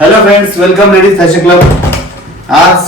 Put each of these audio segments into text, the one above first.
Hello friends welcome ladies fashion club आज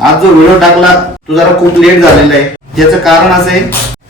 आज जो व्हिडिओ टाकला तो जरा खूप लेट झालेला आहे. त्याचं कारण असं आहे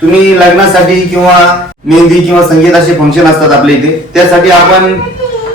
तुम्ही लग्नासाठी किंवा मेहंदी किंवा संगीत असे फंक्शन असतात आपल्या इथे. त्यासाठी आपण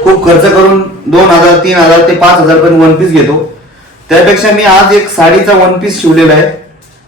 खूप खर्च करून दोन हजार तीन हजार ते पाच हजार पर्यंत वन पीस घेतो. त्यापेक्षा मी आज एक साडीचा वन पीस शिवलेला आहे.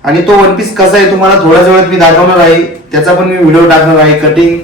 आणि तो वन पीस कसा आहे तुम्हाला थोड्याच वेळात मी दाखवणार आहे. त्याचा पण मी व्हिडिओ टाकणार आहे कटिंग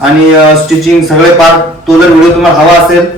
आणि स्टिचिंग सगळे पार्ट तो जर व्हिडिओ तुम्हाला हवा असेल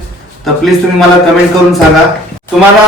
तर प्लीज तुम्ही मला कमेंट करून सांगा. तुम्हाला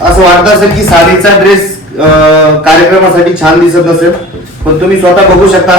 असं वाटत असेल की साडीचा ड्रेस कार्यक्रमासाठी छान दिसत नसेल पण तुम्ही स्वतः बघू शकता.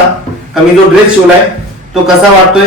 का मी जो ड्रेस शिवलाय तो कसा वाटतोय?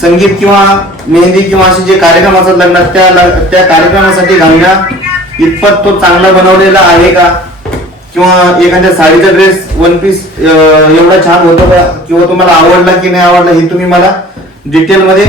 संगीत किंवा मेहंदी किंवा असे जे कार्यक्रम असतात लग्नात त्या त्या कार्यक्रमासाठी घालण्या इतपत तो चांगला बनवलेला आहे का? किंवा एखाद्या साडीचा ड्रेस वन पीस एवढा छान होतो का? किंवा तुम्हाला आवडला की नाही आवडला हे तुम्ही मला डिटेलमध्ये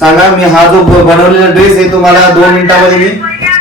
सांगा मी हा जो बनवलेला ड्रेस आहे तो मला दोन मिनिटामध्ये मी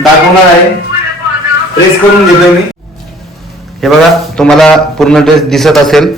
दाखवणार आहे. प्रेस करून घेतोय मी. हे बघा तुम्हाला पूर्ण ड्रेस दिसत असेल.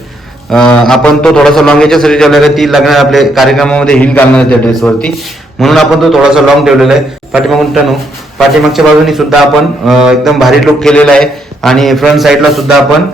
आपण तो थोडासा लॉंग याच्यासाठी ठेवला आहे ती लग्न आपल्या कार्यक्रमामध्ये हिल घालणार त्या ड्रेसवरती म्हणून आपण तो थोडासा लॉंग ठेवलेला आहे. पाठीमागून टनू पाठीमागच्या बाजूनी सुद्धा आपण एकदम भारी लुक केलेला आहे. आणि फ्रंट साईडला सुद्धा आपण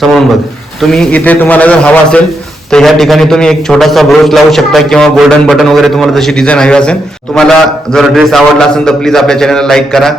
समोरून बघ. तुम्ही इथे तुम्हाला जर हवा असेल तर ह्या ठिकाणी तुम्ही एक छोटासा ब्रोच लावू शकता किंवा गोल्डन बटन वगैरे तुम्हाला जशी डिझाईन हवी असेल. तुम्हाला जर ड्रेस आवडला असेल तर प्लीज आपल्या चॅनलला लाईक करा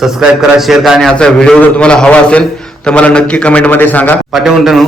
सबस्क्राईब करा शेअर करा आणि असा व्हिडिओ जर तुम्हाला हवा असेल तर मला नक्की कमेंटमध्ये सांगा. पाठवून टनू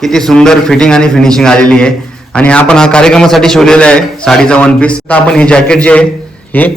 किती सुंदर फिटिंग आणि फिनिशिंग आलेली आहे. आणि आपण हा कार्यक्रमासाठी शिवलेला आहे साडीचा वन पीस आता आपण हे जॅकेट जे आहे हे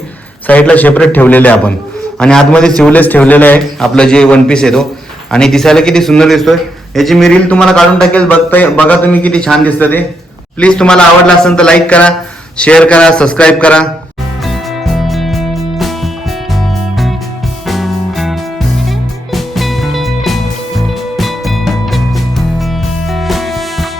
साईडला सेपरेट ठेवलेलं आहे आपण. आणि आतमध्ये सिवलेस ठेवलेलं आहे. आपलं जे वन पीस आहे तो. आणि दिसायला किती सुंदर दिसतोय. याची मी रील तुम्हाला काढून टाकेल बघताय बघा तुम्ही किती छान दिसतं ते. प्लीज तुम्हाला आवडला असेल तर लाईक करा शेअर करा सबस्क्राईब करा.